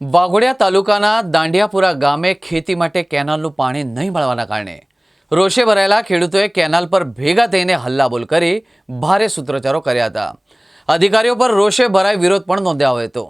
વાઘોડિયા તાલુકાના દાંડિયાપુરા ગામે ખેતી માટે કેનાલનું પાણી નહીં મળવાના કારણે રોષે ભરાયેલા ખેડૂતોએ કેનાલ પર ભેગા થઈને હલ્લાબોલ કરી ભારે સૂત્રોચ્ચારો કર્યા હતા. અધિકારીઓ પર રોષે ભરાય વિરોધ પણ નોંધાયો હતો.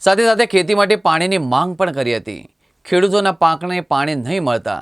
સાથે સાથે ખેતી માટે પાણીની માંગ પણ કરી હતી. ખેડૂતોના પાકને પાણી નહીં મળતા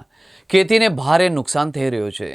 ખેતીને ભારે નુકસાન થઈ રહ્યું છે.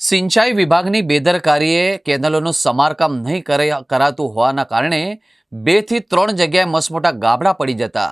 સિંચાઈ વિભાગની બેદરકારીએ કેનાલોનું સમારકામ નહીં કરાતું હોવાના કારણે બેથી ત્રણ જગ્યાએ મસમોટા ગાબડા પડી જતા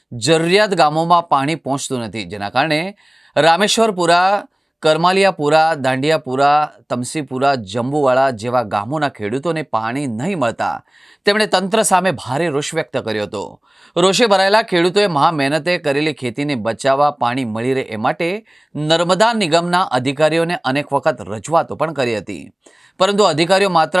જરૂરિયાત ગામોમાં પાણી પહોંચતું નથી. જેના કારણે રામેશ્વરપુરા, કરમાલિયાપુરા, દાંડિયાપુરા, તમસીપુરા જંબુવાળા જેવા ગામોના ખેડૂતોને પાણી નહીં મળતા. તેમણે તંત્ર સામે ભારે રોષ વ્યક્ત કર્યો હતો. રોષે ભરાયેલા ખેડૂતોએ મહા મહેનતે કરેલી ખેતીને બચાવવા પાણી મળી રહે એ માટે નર્મદા નિગમના અધિકારીઓને અનેક વખત રજૂઆતો પણ કરી હતી. પરંતુ અધિકારીઓ માત્ર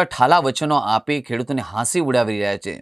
ઠાલા વચનો આપી ખેડૂતોને હાંસી ઉડાવી રહ્યા છે.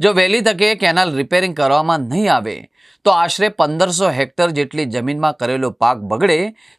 જો વહેલી તકે કેનાલ રિપેરિંગ કરવામાં નહીં આવે, તો આશરે પંદરસો હેક્ટર જેટલી જમીનમાં કરેલો પાક બગડે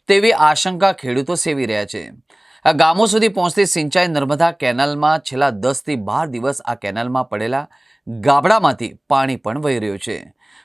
તેવી આશંકા ખેડૂતો સેવી રહ્યા છે. ગામો સુધી પહોંચતી સિંચાઈ નર્મદા કેનાલમાં છેલ્લા દસથી બાર દિવસ આ કેનાલમાં પડેલા ગાબડામાંથી પાણી પણ વહી રહ્યું છે.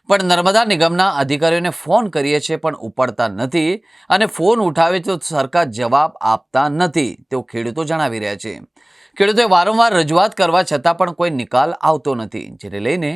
પણ નર્મદા નિગમના અધિકારીઓને ફોન કરીએ છીએ પણ ઉપાડતા નથી અને ફોન ઉઠાવે તો સરકાર જવાબ આપતા નથી. તેવું ખેડૂતો જણાવી રહ્યા છે. ખેડૂતોએ વારંવાર રજૂઆત કરવા છતાં પણ કોઈ નિકાલ આવતો નથી, જેને લઈને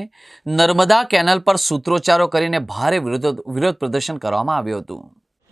નર્મદા કેનાલ પર સૂત્રોચ્ચારો કરીને ભારે વિરોધ વિરોધ પ્રદર્શન કરવામાં આવ્યું હતું.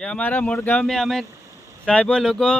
અમારા મૂળ ગામમાં અમે સાહેબો લોકો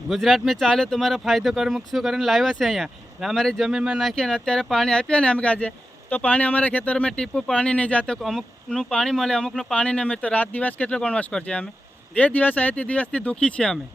ગુજરાત મેં ચાલે તમારો ફાયદો કરો શું કરીને લાવ્યા છે અહીંયા. અમારી જમીનમાં નાખીએ ને અત્યારે પાણી આપ્યા ને અમે કાજે તો પાણી અમારા ખેતરોમાં ટીપું પાણી નહીં જતો અમુકનું પાણી મળે અમુકનું પાણી નહીં મળે તો રાત દિવસ કેટલો ગણવાસ કરશે અમે? જે દિવસ આવે તે દિવસથી દુઃખી છે અમે.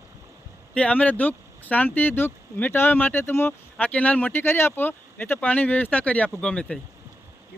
તે અમારે દુઃખ શાંતિ દુઃખ મિટાવવા માટે તમે આ કેનાલ મોટી કરી આપો નહીં તો પાણી વ્યવસ્થા કરી આપો ગમે તે.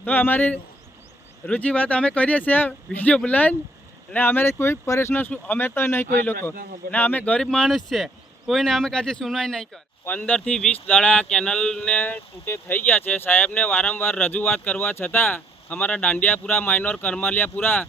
તો અમારી રૂચી વાત અમે કરીએ છીએ વીડિયો બોલાવીને ને અમારે કોઈ પરેશાન શું અમે તો નહીં કોઈ લોકો. ને અમે ગરીબ માણસ છે કોઈને અમે કાજે સુનવાઈ નહીં કર. પંદરથી વીસ દાડા કેનલને તૂટે થઈ ગયા છે. સાહેબને વારંવાર રજૂઆત કરવા છતાં અમારા દાંડિયાપુરા, માઇનોર, કરમાલિયાપુરા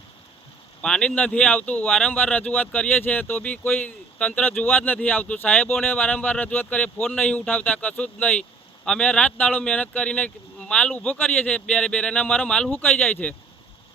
પાણી જ નથી આવતું. વારંવાર રજૂઆત કરીએ છીએ તો બી કોઈ તંત્ર જોવા જ નથી આવતું. સાહેબોને વારંવાર રજૂઆત કરીએ, ફોન નહીં ઉઠાવતા, કશું જ નહીં. અમે રાત દાડો મહેનત કરીને માલ ઊભો કરીએ છીએ બેરે બેરે અને અમારો માલ હુકાઈ જાય છે.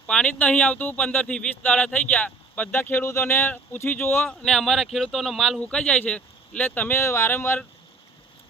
પાણી જ નહીં આવતું. પંદરથી વીસ દાડા થઈ ગયા. બધા ખેડૂતોને પૂછી જુઓ ને અમારા ખેડૂતોનો માલ હુકાઈ જાય છે. એટલે તમે વારંવાર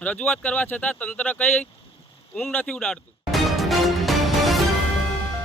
રજૂઆત કરવા છતાં તંત્ર કંઈ ઊંઘ નથી ઉડાડતું.